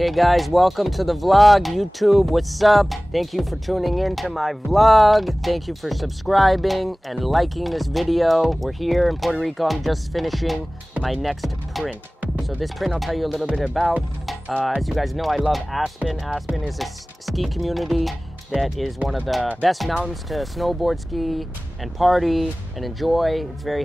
Okay guys, welcome to the vlog, YouTube, what's up? Thank you for tuning in to my vlog. Thank you for subscribing and liking this video. We're here in Puerto Rico, I'm just finishing my next print. So this print I'll tell you a little bit about. Uh, as you guys know, I love Aspen. Aspen is a ski community that is one of the best mountains to snowboard ski and party and enjoy. It's very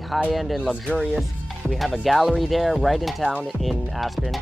high end and luxurious. We have a gallery there right in town in Aspen.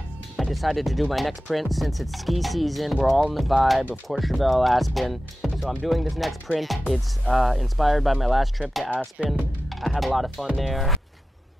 I decided to do my next print since it's ski season. We're all in the vibe of Courchevel, Aspen. So I'm doing this next print. It's uh, inspired by my last trip to Aspen. I had a lot of fun there.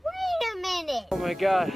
Wait a minute. Oh my God.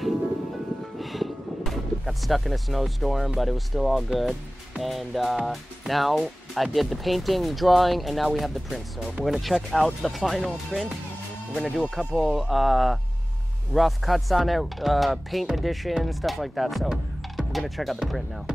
Got stuck in a snowstorm, but it was still all good. And uh, now I did the painting, the drawing, and now we have the print. So we're gonna check out the final print. We're gonna do a couple uh, rough cuts on it, uh, paint addition, stuff like that. So we're gonna check out the print now.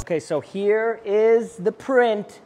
Okay, so here is the print.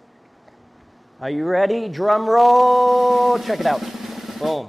Are you ready? Drum roll, check it out. Boom.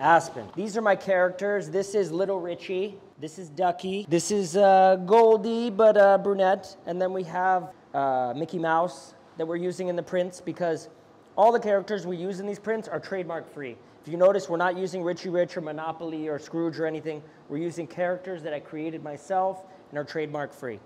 Aspen. These are my characters. This is Little Richie. This is Ducky. This is uh, Goldie, but uh, brunette. And then we have uh, Mickey Mouse that we're using in the prints because all the characters we use in these prints are trademark free. If you notice, we're not using Richie Rich or Monopoly or Scrooge or anything. We're using characters that I created myself and are trademark free.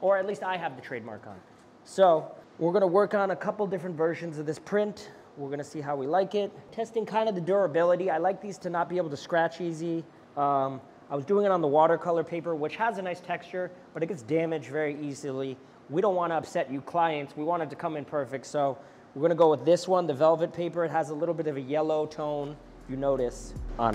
Or at least I have the trademark on. So we're gonna work on a couple different versions of this print. We're gonna see how we like it. Testing kind of the durability. I like these to not be able to scratch easy. Um, I was doing it on the watercolor paper, which has a nice texture, but it gets damaged very easily. We don't wanna upset you clients. We want it to come in perfect. So we're gonna go with this one, the velvet paper. It has a little bit of a yellow tone, you notice, on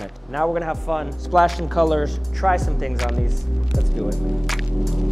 it. Now we're gonna have fun, splash some colors, try some things on these. Let's do it.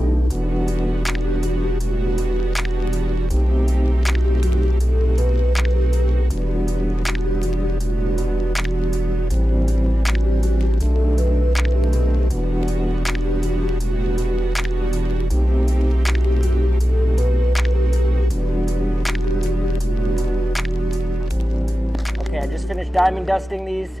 Diamond dusting these.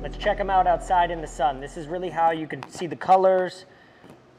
Let's check them out outside in the sun. This is really how you can see the colors,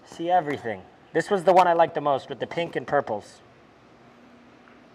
see everything. This was the one I liked the most with the pink and purples.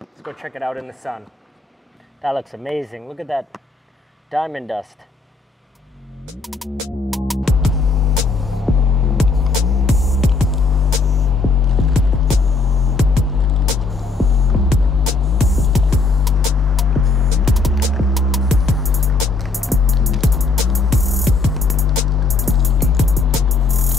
Let's go check it out in the sun. That looks amazing. Look at that diamond dust.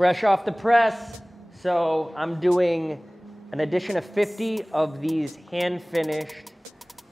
Fresh off the press. So I'm doing an addition of 50 of these hand finished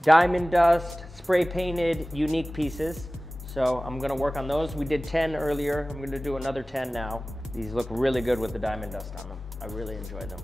diamond dust, spray painted, unique pieces. So I'm gonna work on those. We did 10 earlier. I'm gonna do another 10 now. These look really good with the diamond dust on them. I really enjoy them.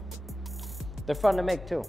They're fun to make too.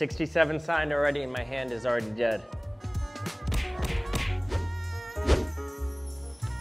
67 signed already and my hand is already dead.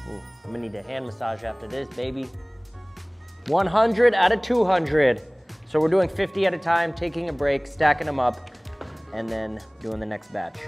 Ooh, I'm gonna need a hand massage after this, baby. 100 out of 200. So we're doing 50 at a time, taking a break, stacking them up, and then doing the next batch.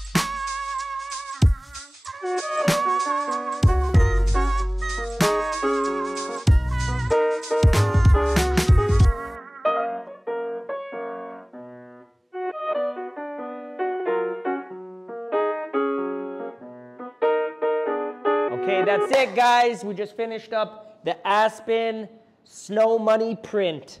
That's it, guys. We just finished up the Aspen Snow Money print.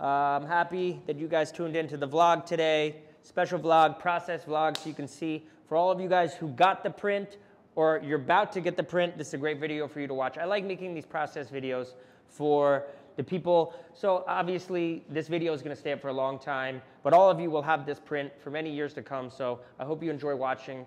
Uh, I'm happy that you guys tuned into the vlog today. Special vlog, process vlog, so you can see. For all of you guys who got the print or you're about to get the print, this is a great video for you to watch. I like making these process videos for the people. So obviously, this video is going to stay up for a long time, but all of you will have this print for many years to come. So I hope you enjoy watching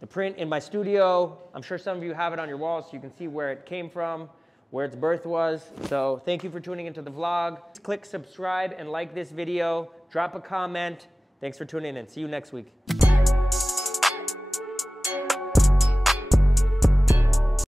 the print in my studio. I'm sure some of you have it on your walls so you can see where it came from, where its birth was. So thank you for tuning into the vlog. Click subscribe and like this video. Drop a comment. Thanks for tuning in. See you next week.